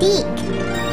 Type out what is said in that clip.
Deke.